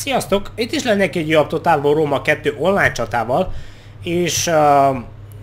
Sziasztok! Itt is lennék egy jobb Total War Roma 2 online csatával, és uh,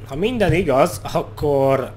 ha minden igaz, akkor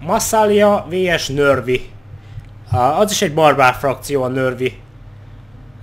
Massalia vs Nervi. Uh, az is egy barbár frakció a Nervi.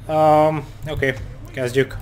Um, Oké, okay, kezdjük.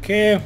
Oké. Okay.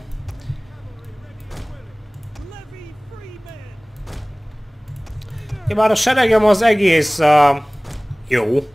Levy freemen! Ja, bár a seregem az egész uh, jó.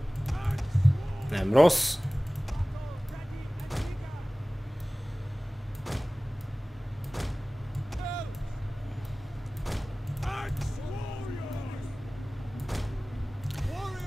Nem rossz.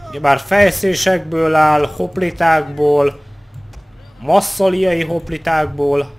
Ugye bár fejszésekből áll, hoplitákból, masszaliai hoplitákból,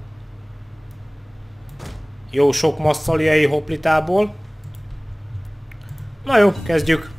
jó sok masszaliai hoplitából. Na jó, kezdjük.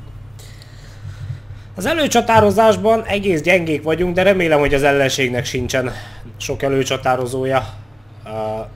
Az előcsatározásban egész gyengék vagyunk, de remélem, hogy az ellenségnek sincsen sok előcsatározója. Uh,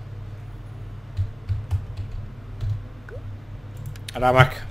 remek.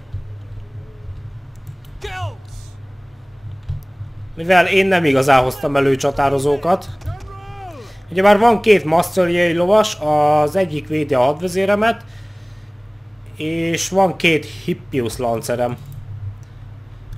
Mivel én nem igazán hoztam előcsatározókat. Ugye már van két masszaliai lovas, az egyik védi a hadvezéremet, és van két Hippius lancerem,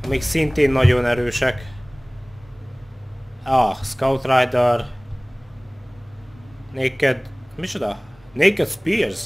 amik szintén nagyon erősek. Ah, Scout Rider. Naked... Micsoda? Naked Spears?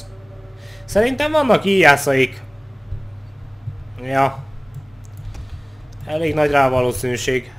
Szerintem vannak íjászaik. Ja. Elég nagy rá valószínűség.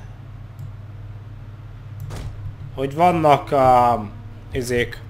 Hogy vannak a... Uh, izék.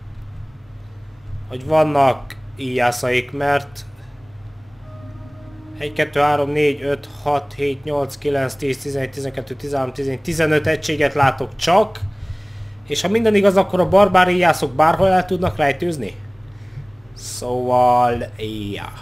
Hogy vannak íjászaik, mert 1, 2, 3, 4, 5, 6, 7, 8, 9, 10, 11, 12, 13, 14, 15 egységet látok csak. És ha minden igaz, akkor a barbáriászok bárhol el tudnak rejtőzni? Szóval, ja.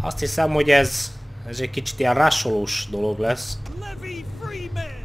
Azt hiszem, hogy ez, ez egy kicsit ilyen rásolós dolog lesz. Levy freemen!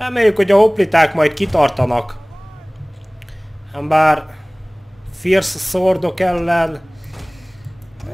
Reméljük, hogy a hopliták majd kitartanak. Ám bár Fierce Swordok ellen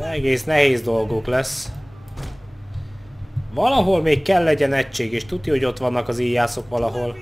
egész nehéz dolgok lesz. Valahol még kell legyen egység, és tudja, hogy ott vannak az íjászok valahol.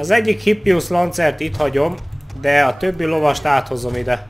Az egyik Hippius lancert itt hagyom, de a többi lovast áthozom ide.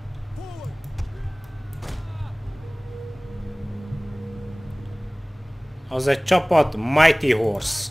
Az egy csapat Mighty Horse.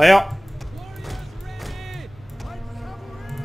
Na ja!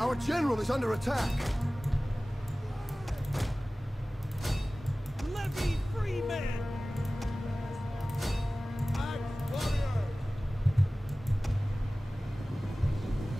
Our general is under attack.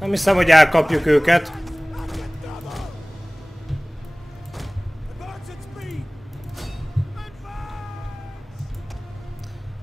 Nem hiszem, hogy elkapjuk őket.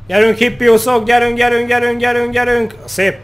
Gyerünk, hippiuszok, gyerünk, gyerünk, gyerünk, gyerünk, gyerünk! Szép!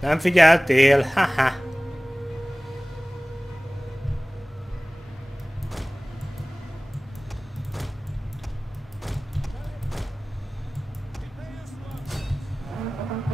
Nem figyeltél, haha!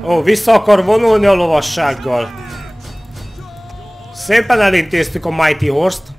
Ó, vissza akar vonulni a lovassággal. Szépen elintéztük a Mighty Horse-t.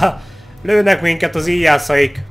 Lőnek minket az íjászaik.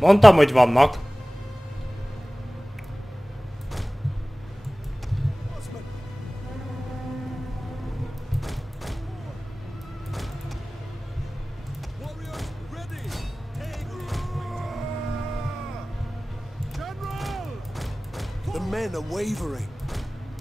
Mondtam, hogy vannak. Warriors ready.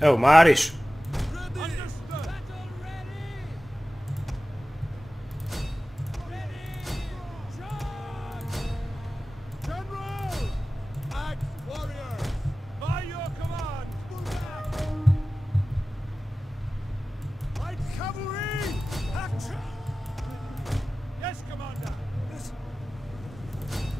Take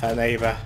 Á, feneibe.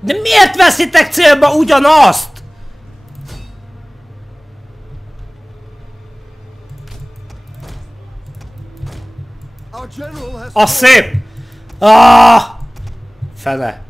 De miért veszitek célba ugyanazt? A szép! Ah! Fene.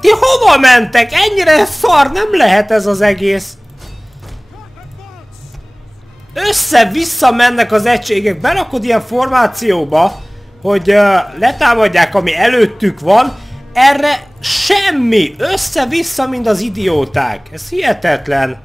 Ti hova mentek? Ennyire szar nem lehet ez az egész. Össze-vissza az egységek, berakod ilyen formációba, hogy uh, letámadják, ami előttük van, erre semmi, össze-vissza, mint az idióták. Ez hihetetlen.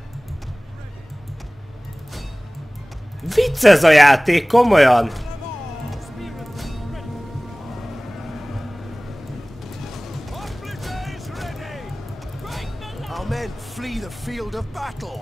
Vicc ez a játék, komolyan. Our men flee the field of battle.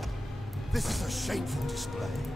This is a shameful display.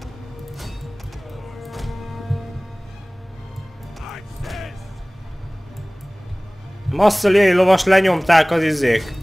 Masszaliai lovas lenyomták az izék.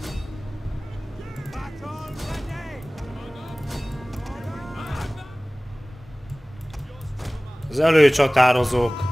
Az előcsatározók.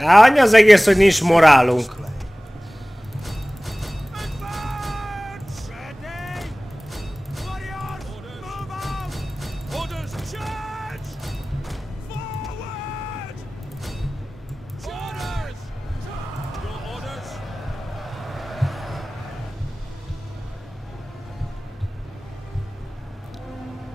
Á, annyi az egész, hogy nincs morálunk.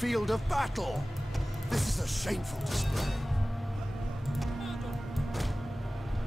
Field of battle. This is a shameful display.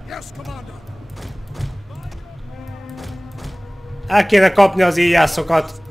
Yes, Commander! El kéne kapni az íjászokat.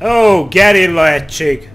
Ó, oh, gerilla egység.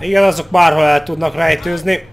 Igen, azok bárhol el tudnak rejtőzni.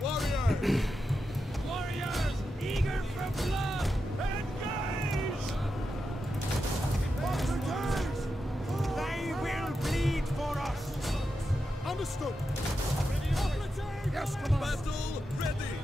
Yes, Commander! Battle ready!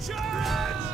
Charge!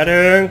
Ladung.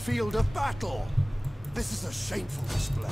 field of battle. This is a shameful display.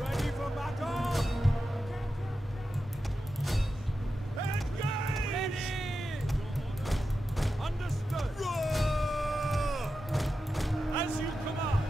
Ready for battle! Engage! Ready! Understood. Roar! As you command.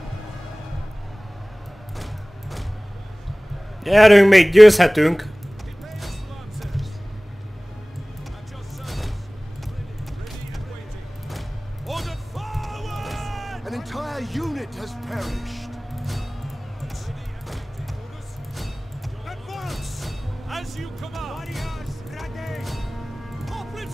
Erőnk még győzhetünk.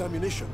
ammunition.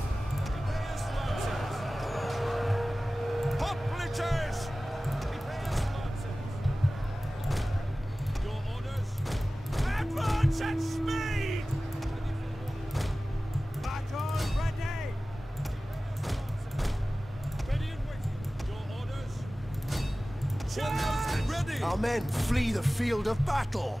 Our men flee the field of battle.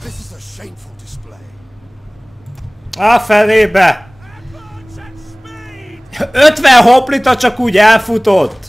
This is a shameful display. A felébe! 50 hoplita csak úgy elfutott!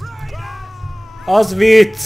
Az vicc!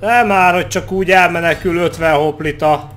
Nem már, hogy csak úgy elmenekül 50 hoplita.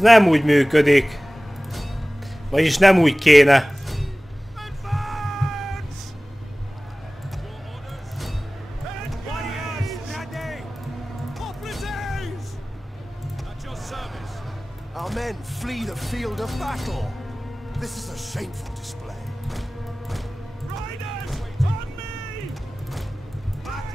nem úgy működik. Vagyis nem úgy kéne.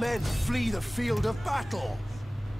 men flee the field of battle.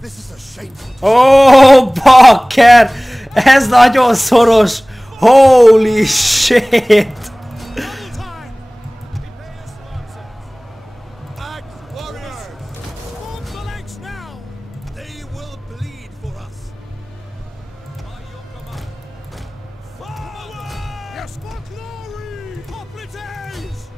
This is a shameful... Oh, bakker! Ez nagyon szoros! Holy shit!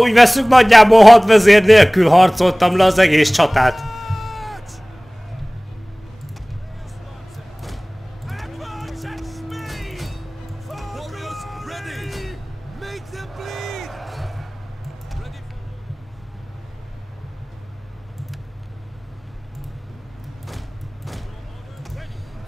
Úgy veszünk, nagyjából hat vezér nélkül harcoltam le az egész csatát.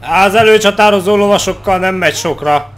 Az előcsatározó lovasokkal nem megy sokra.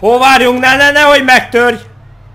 Ó, várjunk, ne, ne, ne, hogy megtörj!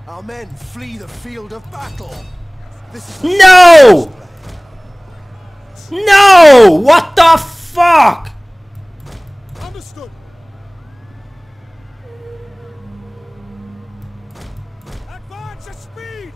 Our men flee the field of battle. No! No! What the fuck? Understood. Advance at speed.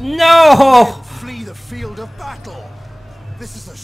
No! flee the field of battle.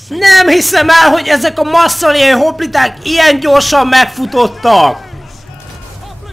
Nem hiszem el, hogy ezek a masszaliai hopliták ilyen gyorsan megfutottak!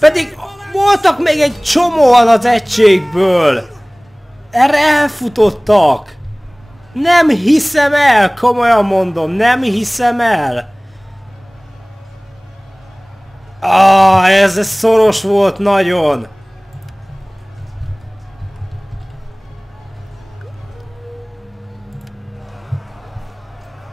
Pedig voltak még egy csomóan az egységből! Erre elfutottak! Nem hiszem el, komolyan mondom, nem hiszem el! Ah, ez, ez szoros volt nagyon!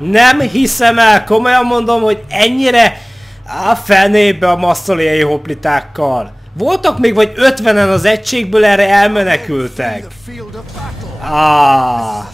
Nem hiszem el, komolyan mondom, hogy ennyire a fenébe a masszaliai hoplitákkal. Voltak még vagy 50-en az egységből erre elmenekültek. Ah,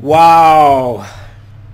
wow.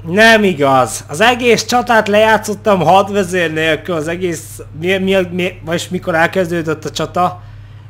Nem igaz. Az egész csatát lejátszottam hadvezér nélkül, az egész, mi, mi, mi, vagyis mikor elkezdődött a csata,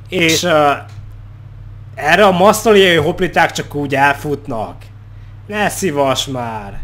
és uh, erre a masszaliai hopliták csak úgy elfutnak. Ne szívas már.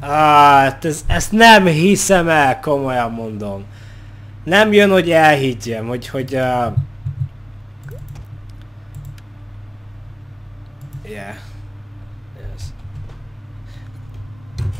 Hát, ez, ezt nem hiszem el, komolyan mondom. Nem jön, hogy elhiggyem, hogy, hogy uh, Yeah. Yes.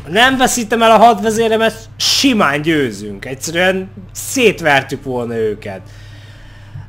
Nem veszítem el a hadvezéremet, simán győzünk. Egyszerűen szétvertük volna őket.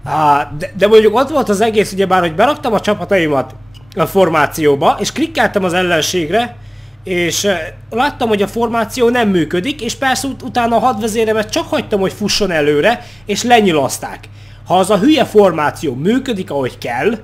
Á, de, de mondjuk ott volt az egész, ugyebár, hogy beraktam a csapataimat a formációba, és klikkeltem az ellenségre, és láttam, hogy a formáció nem működik, és persze ut- utána a hadvezéremet csak hagytam, hogy fusson előre, és lenyilaszták. Ha az a hülye formáció működik, ahogy kell,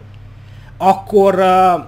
akkor uh,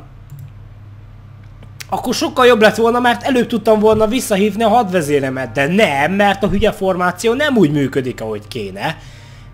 akkor sokkal jobb lett volna, mert előbb tudtam volna visszahívni a hadvezéremet, de nem, mert a hülye formáció nem úgy működik, ahogy kéne.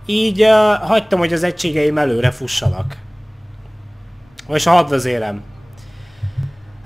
Így uh, hagytam, hogy az egységeim előre fussanak. Vagyis a hadvezérem.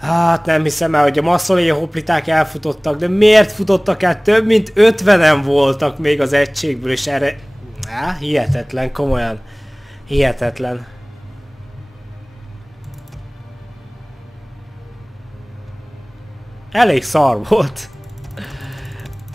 Hát nem hiszem el, hogy a masszolai hopliták elfutottak, de miért futottak el? Több mint 50-en voltak még az egységből, és erre... Á, hihetetlen, komolyan. Hihetetlen. Elég szar volt.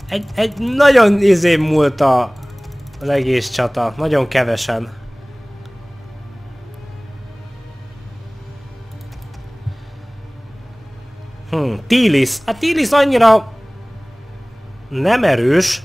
Egy, egy nagyon izé múlt a, az egész csata. Nagyon kevesen. Hm, Tilis. A Tilis annyira nem erős.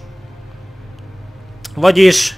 Vagyis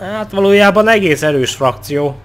hát valójában egész erős frakció.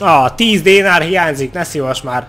Ah, 10 dénár hiányzik, ne szívas már.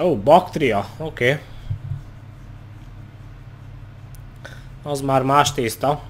Ó, oh, baktria, oké. Okay. Az már más tészta.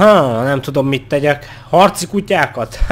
Ha, nem tudom mit tegyek. Harci kutyákat?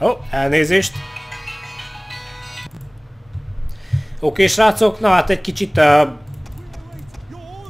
Ó, oh, elnézést. Oké, srácok, na hát egy kicsit... Uh,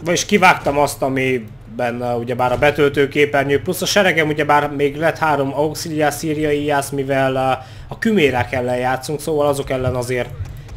vagyis kivágtam azt, amiben uh, ugyebár a betöltőképernyő, plusz a seregem ugyebár még lett három auxiliás szíriai jász, mivel uh, a kümérek ellen játszunk, szóval azok ellen azért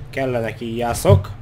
kellenek íjászok.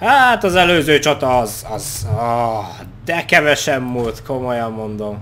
Hát az előző csata az, az, ah, de kevesen múlt, komolyan mondom.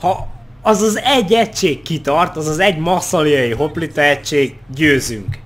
Ha az az egy egység kitart, az az egy masszaliai hoplita egység, győzünk.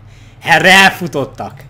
Erre elfutottak.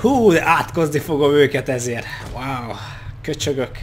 Hú, de átkozni fogom őket ezért. Wow, köcsögök.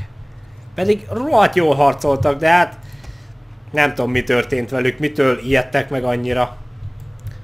Pedig rohadt jól harcoltak, de hát nem tudom mi történt velük, mitől ijedtek meg annyira.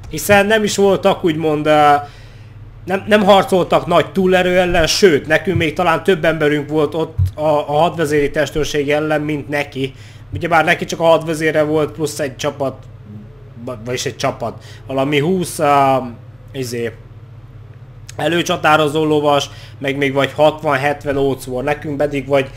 Hiszen nem is voltak úgymond, uh, nem, nem harcoltak nagy túlerő ellen, sőt, nekünk még talán több emberünk volt ott a, a hadvezéri testőrség ellen, mint neki. Ugyebár neki csak a hadvezére volt, plusz egy csapat, vagyis egy csapat, valami 20 uh, izé, előcsatározó lovas, meg még vagy 60-70 ócvor, nekünk pedig vagy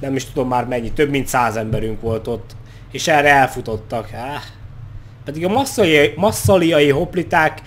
nem is tudom már mennyi, több mint 100 emberünk volt ott. És erre elfutottak. Ah. Pedig a masszaliai, masszaliai hopliták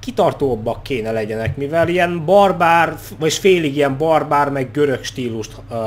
kitartóbbak kéne legyenek, mivel ilyen barbár, vagy félig ilyen barbár, meg görög stílust uh,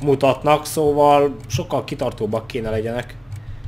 mutatnak, szóval sokkal kitartóbbak kéne legyenek.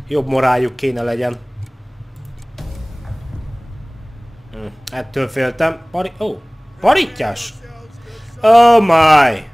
Jobb moráljuk kéne legyen. Hm, ettől féltem. Pari... Oh, parittyás! Oh my!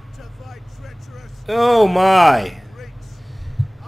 Oh my!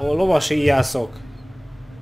Ó, oh, lovas íjászok.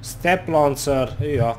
Step Lancer, ja.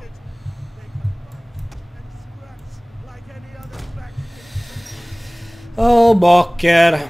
Ó, oh, bakker.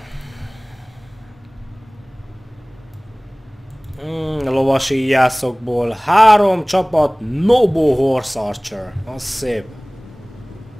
Mm, lovas íjászokból. Három csapat Noble Horse Archer. Az szép.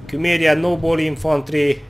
Kümérian Noble Infantry.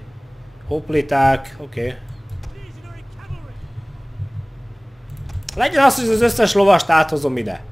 Hopliták. Oké. Okay. Legyen az, hogy az összes lovast áthozom ide.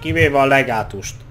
Kivéve a legátust.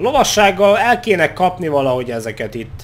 Lovassággal el kéne kapni valahogy ezeket itt.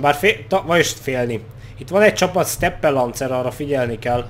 Bár fél, ta, félni. Itt van egy csapat Steppelancer, arra figyelni kell.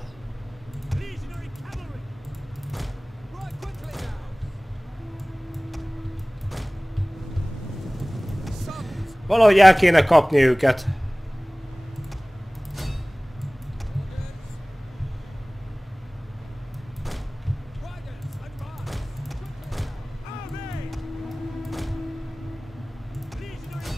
Valahogy el kéne kapni őket.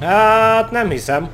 Hát nem hiszem.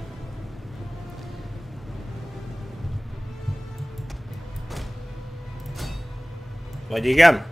Vagy igen?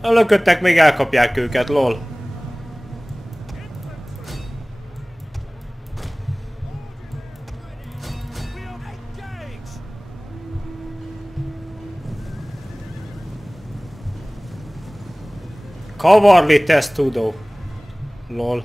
A lököttek még elkapják őket, lol. Kavarli testudo. Lol.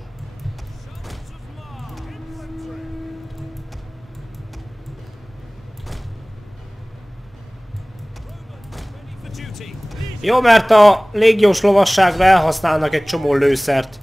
Jó, mert a légiós lovasságra elhasználnak egy csomó lőszert.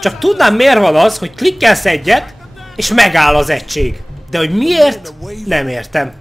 Csak tudnám miért van az, hogy klikkelsz egyet, és megáll az egység. De hogy miért, nem értem.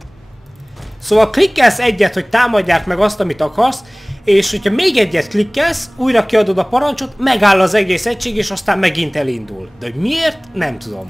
Szóval klikkelsz egyet, hogy támadják meg azt, amit akarsz, és hogyha még egyet klikkelsz, újra kiadod a parancsot, megáll az egész egység, és aztán megint elindul. De hogy miért, nem tudom.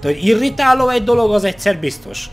De hogy irritáló egy dolog, az egyszer biztos.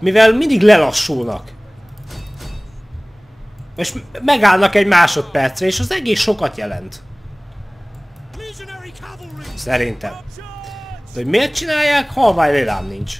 Mivel mindig lelassulnak. És megállnak egy másodpercre, és az egész sokat jelent. Szerintem. De hogy miért csinálják, halvány lélám nincs.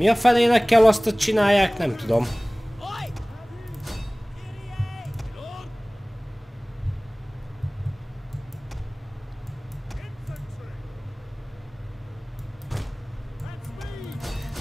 Mi a felének kell azt, hogy csinálják? Nem tudom.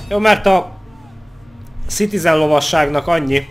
Jó, mert a Citizen lovasságnak annyi.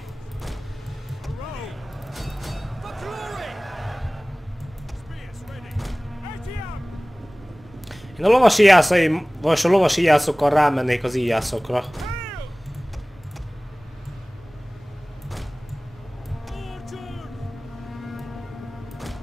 a lovas ijászai, vagy a lovas ijászokkal rámennék az ijászokra.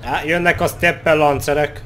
Á, jönnek a steppel lancerek.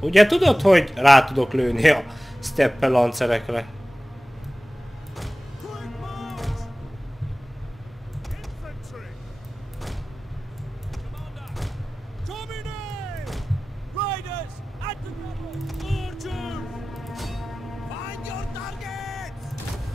Ugye tudod, hogy rá tudok lőni a steppel lancerekre?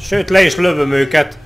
Sőt, le is lövöm őket.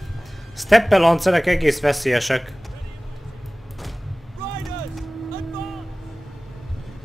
Lancerek egész veszélyesek.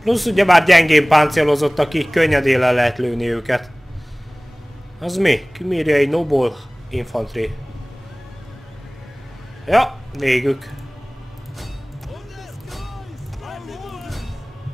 Plusz ugye már gyengén páncélozottak, így könnyedén le lehet lőni őket. Az mi? Kimírjai Noble Infantry. Ja, végük.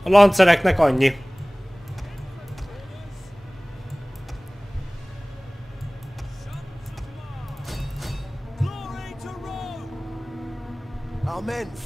A lancereknek annyi.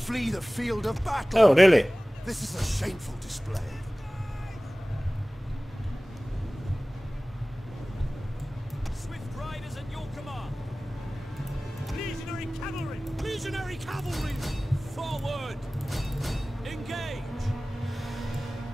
Flee the field of battle. Oh, really? This is a shameful display. Swift riders at your command. Legionary cavalry! Legionary cavalry! Forward! Engage!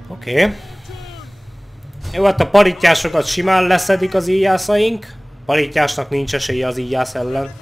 Oké. Okay. Jó, hát a parittyásokat simán leszedik az íjászaink. Parittyásnak nincs esélye az íjász ellen.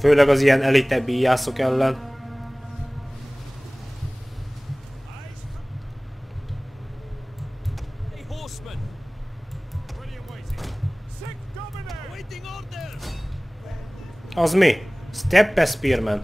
Főleg az ilyen elitebb íjászok ellen. Az mi? Steppe Spearman.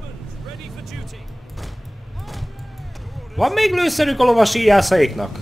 Van még lőszerük a lovas íjászaiknak?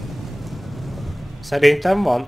Szerintem van.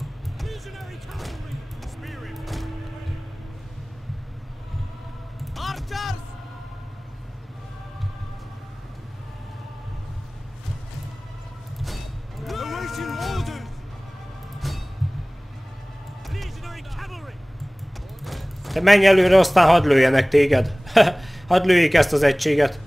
Menj előre, aztán hadd lőjenek téged. hadd lőjék ezt az egységet.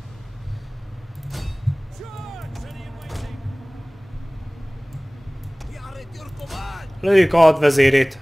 Lőjük a hadvezérét.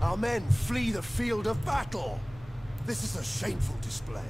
Our men flee the field of battle. This is a shameful display.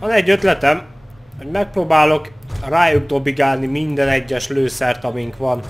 Van egy ötletem, hogy megpróbálok rájuk dobigálni minden egyes lőszert, amink van.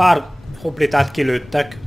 Pár hoplitát kilőttek.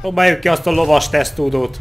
Próbáljuk ki azt a lovas tesztúdót.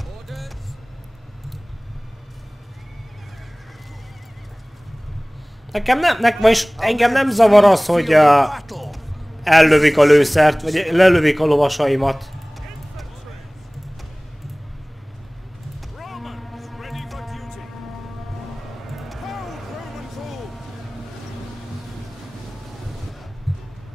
Nekem nem, nek, vagyis engem nem zavar az, hogy uh, ellövik a lőszert, vagy lelövik a lovasaimat.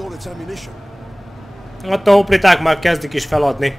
all its ammunition. Hát a hopliták már kezdik is feladni.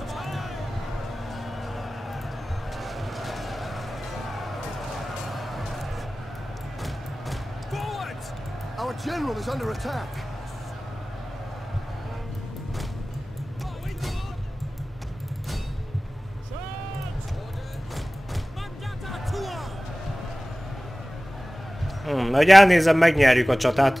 Hm, na, hogy elnézem, megnyerjük a csatát.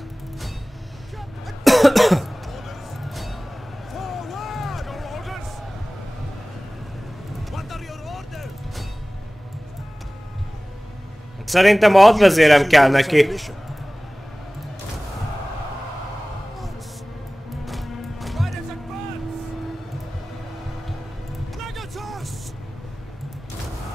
Szerintem a hadvezérem kell neki.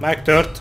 Advance!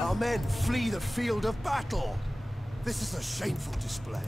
Our men flee the field of battle. This is a shameful display.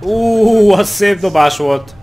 Ú, az szép dobás volt.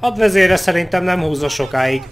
Hadvezére szerintem nem húzza sokáig.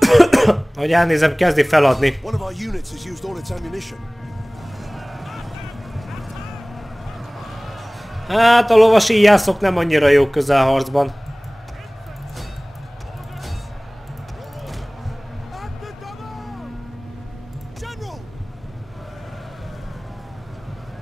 Hogy elnézem, kezdi feladni. Hát a lovasi íjászok nem annyira jók közelharcban.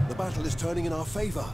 The battle is turning in our favor.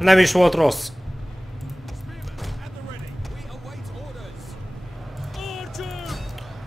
Nem is volt rossz.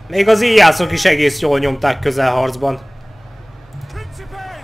Még az íjászok is egész jól nyomták közelharcban.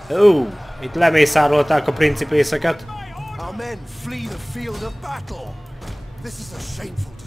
Ú, itt lemészárolták a principészeket. Our men flee the field of battle. This is a shameful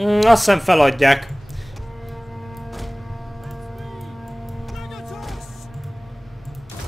Mm, azt hiszem feladják.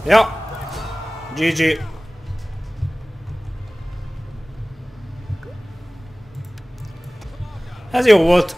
Ja. GG. Ez jó volt.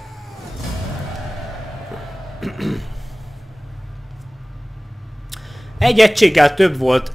Egy egységgel több volt,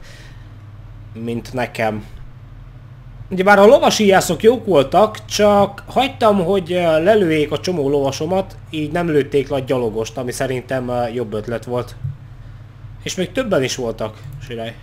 mint nekem. Ugye bár a lovasíjászok jók voltak, csak hagytam, hogy lelőjék a csomó lovasomat, így nem lőtték le a gyalogost, ami szerintem jobb ötlet volt. És még többen is voltak, Sirály.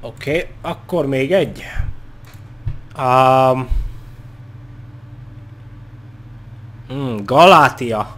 Oké, okay, akkor még egy. Um, mm, Galátia.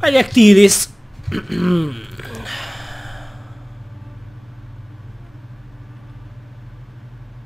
Megyek Tíris.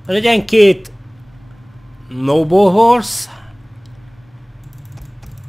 Legyen két Noble Horse.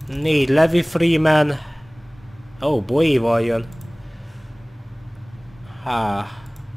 Négy Levi Freeman. Ó, oh, boéval jön. Há.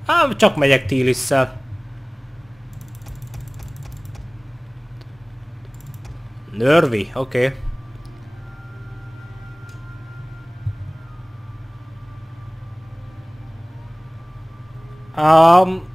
Há, csak megyek Tírisszel. Nörvi, oké. Okay. Um,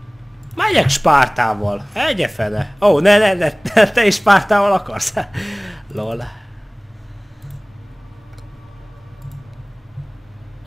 megyek Spártával. Egye fene. Ó, oh, ne, ne, ne, te is Spártával akarsz? Lol.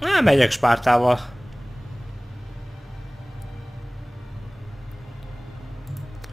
Nem megyek Spártával.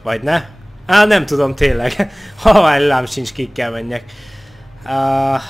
Vagy ne? Á, nem tudom tényleg. Haványlám sincs, kikkel menjek. Uh,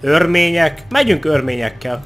örmények. Megyünk örményekkel.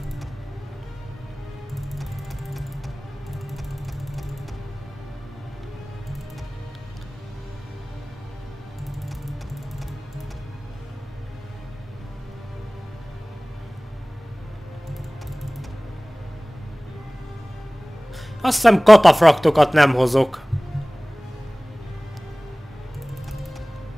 Azt hiszem katafraktokat nem hozok.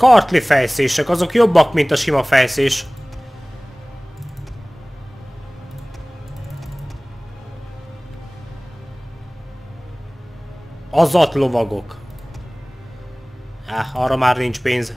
Kartli fejszések, azok jobbak, mint a sima fejszés. Azat lovagok. Á, arra már nincs pénz.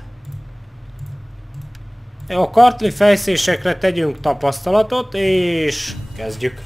Jó, a kartli fejszésekre tegyünk tapasztalatot, és kezdjük.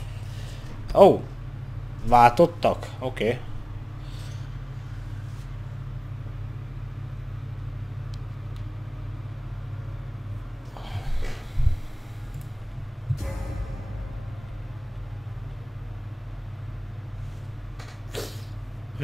Ó, oh, váltottak? Oké. Okay.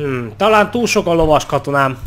Hmm, talán túl sok a lovas katonám.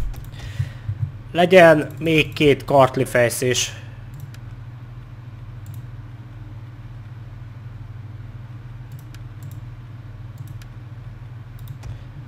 Legyen még két kartli fejszés.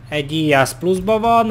Egy IAS pluszba van.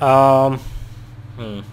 Um, hmm.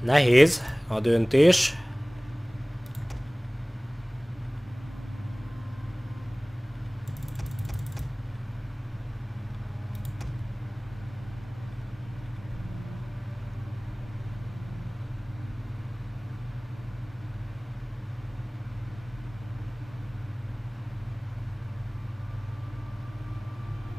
Nehéz a döntés.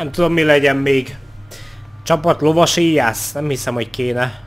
Nem tudom mi legyen még. Csapat lovas íjász? Nem hiszem, hogy kéne.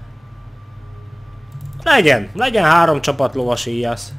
Legyen! Legyen három csapat lovas íjász.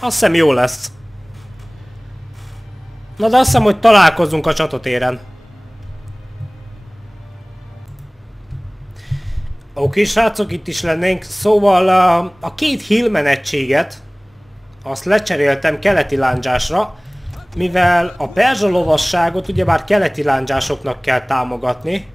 Azt hiszem jó lesz. Na de azt hiszem, hogy találkozunk a csatatéren. Oké, srácok, itt is lennénk. Szóval a, a két Hillman egységet azt lecseréltem keleti lándzsásra, mivel a perzsa lovasságot ugyebár keleti lándzsásoknak kell támogatni,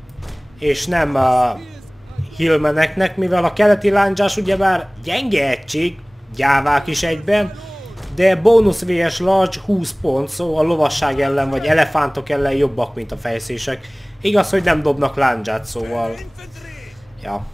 és nem a Hillmeneknek, mivel a keleti lándzsás ugyebár gyenge egység, gyávák is egyben, de bónusz VS Large 20 pont, szóval a lovasság ellen vagy elefántok ellen jobbak, mint a fejszések. Igaz, hogy nem dobnak lándzsát, szóval... Ja.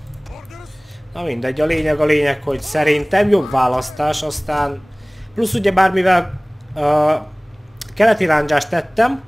Na mindegy, a lényeg a lényeg, hogy szerintem jobb választás, aztán plusz ugye bármivel uh, keleti lándzsást tettem,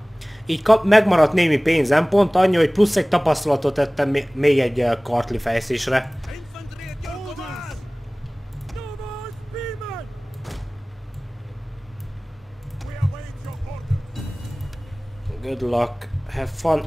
így kap, megmaradt némi pénzem, pont annyi, hogy plusz egy tapasztalatot tettem még egy uh, kartli fejszésre. Good luck. Have fun.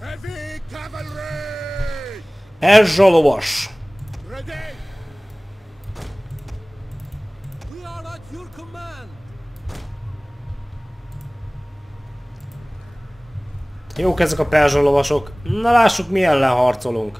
Heavy cavalry! Perzsa lovas. Jók ezek a perzsa lovasok. Na lássuk mi ellen harcolunk.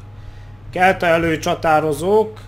Kelta előcsatározók.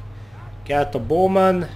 Kelta Bowman.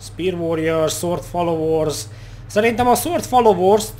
Spear Warriors, Sword Followers. Szerintem a Sword Followers-t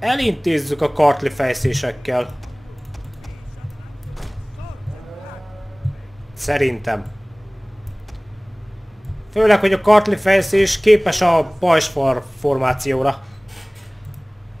elintézzük a kartli fejszésekkel. Szerintem. Főleg, hogy a kartli fejszés képes a pajsfar formációra.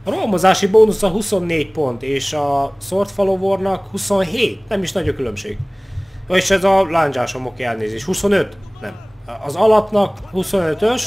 A rohamozási bónusz a 24 pont, és a Sword Followernak 27. Nem is nagy a különbség. És ez a lándzsásom, oké, elnézés. 25? Nem. Az alapnak 25-ös.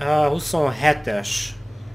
27-es.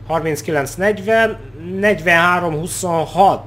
39-40. 43-26.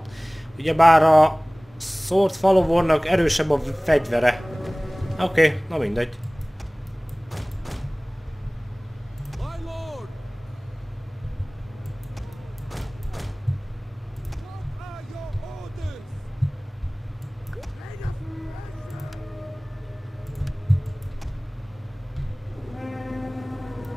Ugyebár a Sword Followernak erősebb a fegyvere. Oké, okay, na mindegy.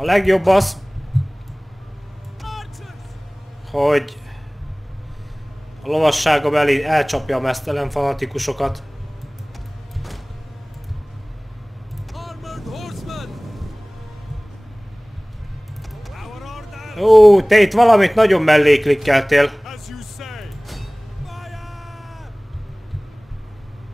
A legjobb az, hogy a lovassága belé elcsapja a mesztelen fanatikusokat. Ó, te itt valamit nagyon mellé klikkeltél.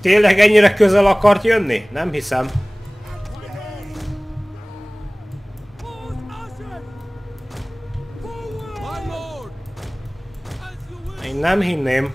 Tényleg ennyire közel akart jönni? Nem hiszem. Én nem hinném.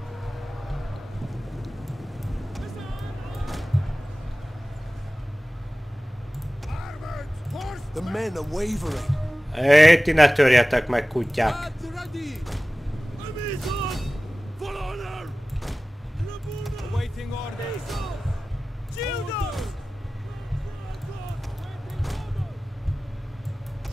men ti ne törjetek meg kutyák.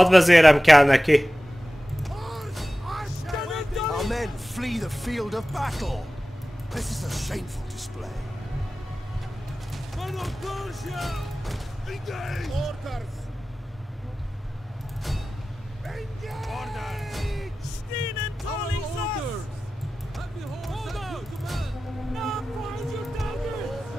Hadvezérem kell neki. Men flee the field of battle.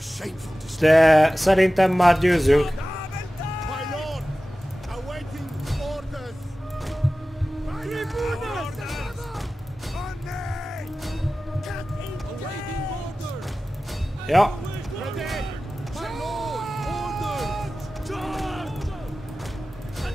Shameful display. De szerintem már győzünk. Ja,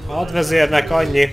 hadvezérnek annyi.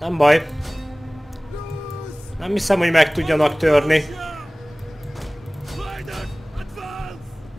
Nem baj. Nem hiszem, hogy meg tudjanak törni.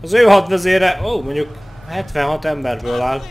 Az ő hadvezére, ó, mondjuk 76 emberből áll.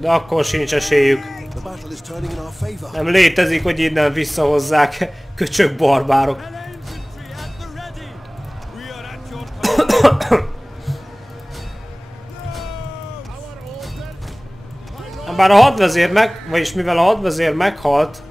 De akkor sincs esélyük. Nem létezik, hogy innen visszahozzák köcsög barbárok. Bár a hadvezér meg, vagyis mivel a hadvezér meghalt,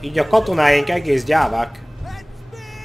így a katonáink egész gyávák.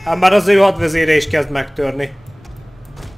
Hát már az ő hadvezére is kezd megtörni.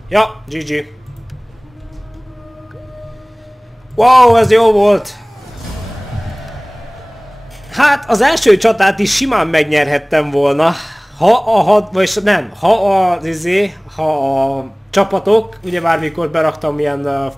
Ja, GG. Wow, ez jó volt! Hát az első csatát is simán megnyerhettem volna, ha a had, vagyis nem, ha a, izé, ha a csapatok, ugye bármikor beraktam ilyen uh,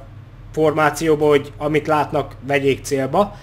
formációba, hogy amit látnak, vegyék célba,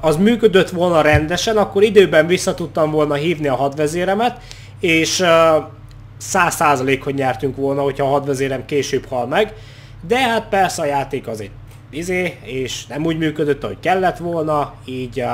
az működött volna rendesen, akkor időben vissza tudtam volna hívni a hadvezéremet, és száz hogy nyertünk volna, hogyha a hadvezérem később hal meg, de hát persze a játék az egy izé, és nem úgy működött, ahogy kellett volna, így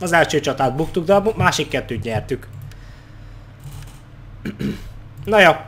az első csatát buktuk, de a másik kettőt nyertük. Na ja,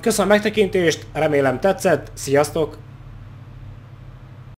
köszönöm a megtekintést, remélem tetszett, sziasztok!